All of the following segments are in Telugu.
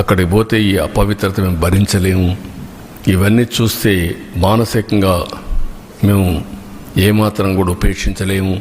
అక్కడికి పోతే ఈ అపవిత్రత మేము భరించలేము. ఇవన్నీ చూస్తే మానసికంగా మేము ఏమాత్రం కూడా ఉపేక్షించలేము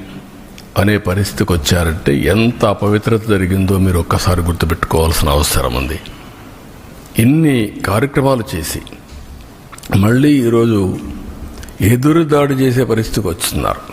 అనే పరిస్థితికి వచ్చారంటే ఎంత అపవిత్రత జరిగిందో మీరు ఒక్కసారి గుర్తుపెట్టుకోవాల్సిన అవసరం ఉంది. ఇన్ని కార్యక్రమాలు చేసి మళ్ళీ ఈరోజు ఎదురు దాడి చేసే పరిస్థితికి వస్తున్నారు.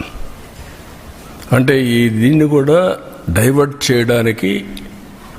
అంటే ఈ దీన్ని కూడా డైవర్ట్ చేయడానికి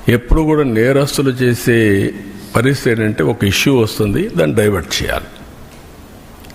ఎప్పుడు కూడా నేరస్తులు చేసే పరిస్థితి ఏంటంటే ఒక ఇష్యూ వస్తుంది దాన్ని డైవర్ట్ చేయాలి.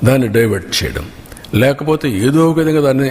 దాన్ని డైవర్ట్ చేయడం. లేకపోతే ఏదో ఒక విధంగా దాన్ని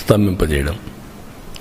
స్తంభింపజేయడం.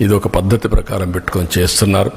ఇది ఒక పద్ధతి ప్రకారం పెట్టుకొని చేస్తున్నారు.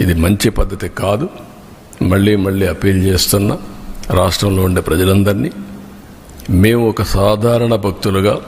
ఇది మంచి పద్ధతి కాదు. మళ్ళీ మళ్ళీ అప్పీల్ చేస్తున్నా రాష్ట్రంలో ఉండే ప్రజలందరినీ. మేము ఒక సాధారణ భక్తులుగా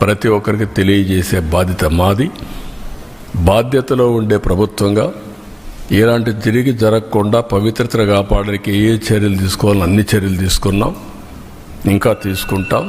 ప్రతి ఒక్కరికి తెలియజేసే బాధ్యత మాది. బాధ్యతలో ఉండే ప్రభుత్వంగా ఇలాంటి తిరిగి జరగకుండా పవిత్రతను కాపాడడానికి ఏ చర్యలు తీసుకోవాలని అన్ని చర్యలు తీసుకున్నాం ఇంకా తీసుకుంటాం.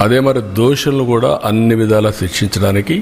అదే మరి దోషులను కూడా అన్ని విధాలా శిక్షించడానికి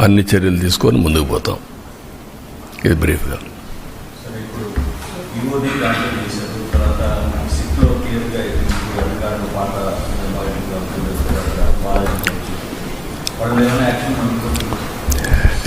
అన్ని చర్యలు తీసుకొని ముందుకు పోతాం. ఇది బ్రీఫ్గా.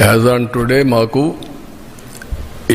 యాజ్ ఆన్ టుడే మాకు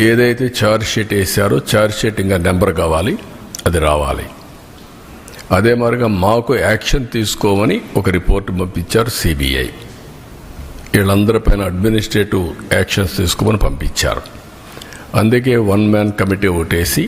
ఏదైతే ఛార్జ్ షీట్ వేసారో ఛార్జ్ షీట్ ఇంకా నెంబర్ కావాలి అది రావాలి. అదే మరిగా మాకు యాక్షన్ తీసుకోమని ఒక రిపోర్ట్ పంపించారు సిబిఐ వీళ్ళందరిపైన అడ్మినిస్ట్రేటివ్ యాక్షన్స్ తీసుకోమని పంపించారు. అందుకే వన్ మ్యాన్ కమిటీ ఒకటేసి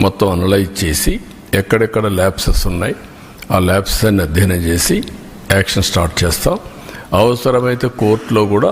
మొత్తం అనలైజ్ చేసి ఎక్కడెక్కడ ల్యాబ్సెస్ ఉన్నాయి ఆ ల్యాబ్సెస్ అన్ని అధ్యయనం చేసి యాక్షన్ స్టార్ట్ చేస్తాం. అవసరమైతే కోర్టులో కూడా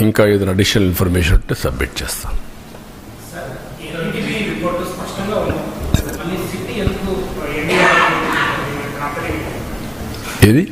ఇంకా ఏదైనా అడిషనల్ ఇన్ఫర్మేషన్ ఉంటే సబ్మిట్ చేస్తాం ఎన్డీటీవీ రిపోర్టు స్పష్టంగా ఉంది మళ్ళీ సిటీ ఎందుకు కంపెనీ ఇది ఎన్డీటీవీ రిపోర్టు స్పష్టంగా ఉన్నది జంకో సెషన్ స్పష్టంగా ఉన్నప్పుడు మళ్ళీ సిట్ ఆ- అదే ల్యాబ్ కాకుండా వేరే ల్యాబ్ అవసరం లేదు ఏది?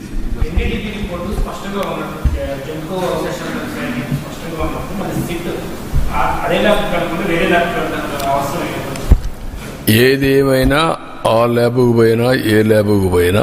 ఏమైనా ఆ ల్యాబ్కు పోయినా ఏ ల్యాబ్కు పోయినా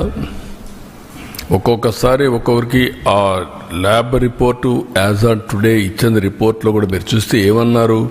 ఒక్కొక్కసారి ఒక్కొక్కరికి ఆ lab report as on today ఇచ్చిన రిపోర్ట్లో కూడా మీరు చూస్తే ఏమన్నారు?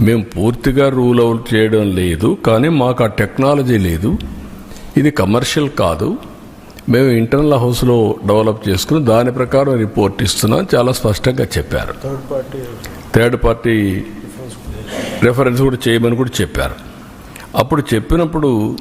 మేము పూర్తిగా రూల్ అవుట్ చేయడం లేదు కానీ మాకు ఆ టెక్నాలజీ లేదు. ఇది కమర్షియల్ కాదు. మేము ఇంటర్నల్ హౌస్లో డెవలప్ చేసుకుని దాని ప్రకారం రిపోర్ట్ ఇస్తున్నాం చాలా స్పష్టంగా చెప్పారు. థర్డ్ పార్టీ రెఫరెన్స్ కూడా చేయమని కూడా చెప్పారు. అప్పుడు చెప్పినప్పుడు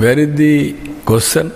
where is the question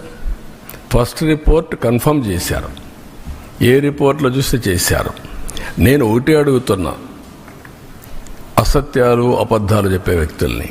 first report confirm చేశారు. ఏ రిపోర్ట్లో చూస్తే చేశారు. నేను ఒకటి అడుగుతున్నా. అసత్యాలు అబద్ధాలు చెప్పే వ్యక్తుల్ని.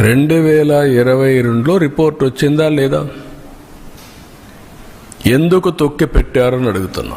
రెండు వేల ఇరవై రెండులో రిపోర్ట్ వచ్చిందా లేదా? ఎందుకు తొక్కి పెట్టారని అడుగుతున్నా.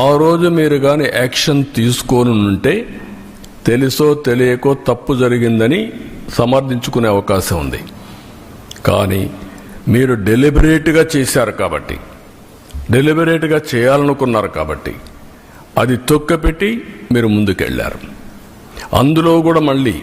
ఆ రోజు మీరు కానీ యాక్షన్ తీసుకొని ఉంటే తెలుసో తెలియకో తప్పు జరిగిందని సమర్థించుకునే అవకాశం ఉంది. కానీ మీరు డెలిబరేట్గా చేశారు కాబట్టి డెలిబరేట్గా చేయాలనుకున్నారు కాబట్టి అది తొక్కపెట్టి మీరు ముందుకెళ్ళారు అందులో కూడా మళ్ళీ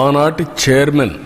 ఆనాటి చైర్మన్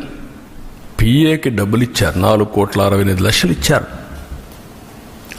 పిఏకి డబ్బులు ఇచ్చారు నాలుగు కోట్ల అరవై ఎనిమిది లక్షలు ఇచ్చారు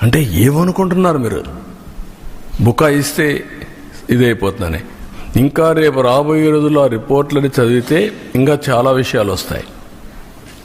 అంటే ఏమనుకుంటున్నారు మీరు? బుకాయిస్తే ఇదైపోతుందని. ఇంకా రేపు రాబోయే రోజుల్లో ఆ రిపోర్ట్లని చదివితే ఇంకా చాలా విషయాలు వస్తాయి.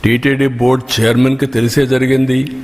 టీటీడీ బోర్డ్ చైర్మన్కి తెలిసే జరిగింది.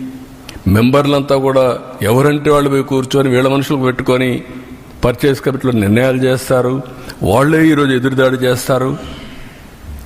మెంబర్లంతా కూడా ఎవరంటే వాళ్ళు పోయి కూర్చొని వీళ్ళ మనుషులు పెట్టుకొని పర్చేస్ కమిటీలో నిర్ణయాలు చేస్తారు. వాళ్ళే ఈరోజు ఎదురుదాడి చేస్తారు.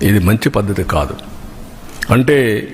ఇది మంచి పద్ధతి కాదు. అంటే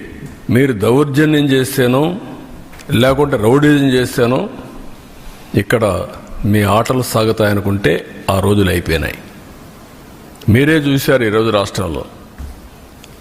మీరు దౌర్జన్యం చేస్తేనో లేకుంటే రౌడీజం చేశాను. ఇక్కడ మీ ఆటలు సాగుతాయనుకుంటే ఆ రోజులు అయిపోయినాయి. మీరే చూశారు ఈరోజు రాష్ట్రంలో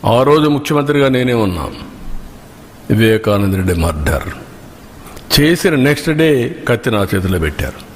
ఆ రోజు ముఖ్యమంత్రిగా నేనే ఉన్నాను. వివేకానంద రెడ్డి మర్డర్. చేసిన నెక్స్ట్ డే కత్తి నా చేతిలో పెట్టారు.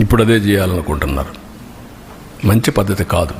ఇప్పుడు అదే చేయాలనుకుంటున్నారు. మంచి పద్ధతి కాదు.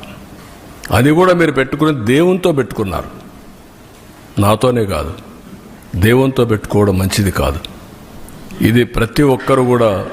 అది కూడా మీరు పెట్టుకుని దేవునితో పెట్టుకున్నారు. నాతోనే కాదు. దేవునితో పెట్టుకోవడం మంచిది కాదు. ఇది ప్రతి ఒక్కరు కూడా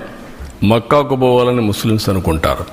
మక్కాకు పోవాలని ముస్లిమ్స్ అనుకుంటారు.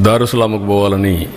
దారుసలాముకు పోవాలని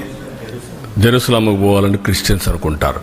జెరూసలాముకు పోవాలని క్రిస్టియన్స్ అనుకుంటారు.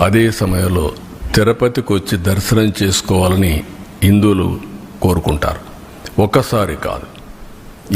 అదే సమయంలో తిరుపతికి వచ్చి దర్శనం చేసుకోవాలని హిందువులు కోరుకుంటారు. ఒక్కసారి కాదు.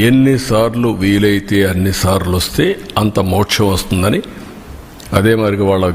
ఎన్నిసార్లు వీలైతే అన్నిసార్లు వస్తే అంత మోక్షం వస్తుందని అదే మరి వాళ్ళ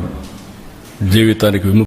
జీవితానికి విముక్తి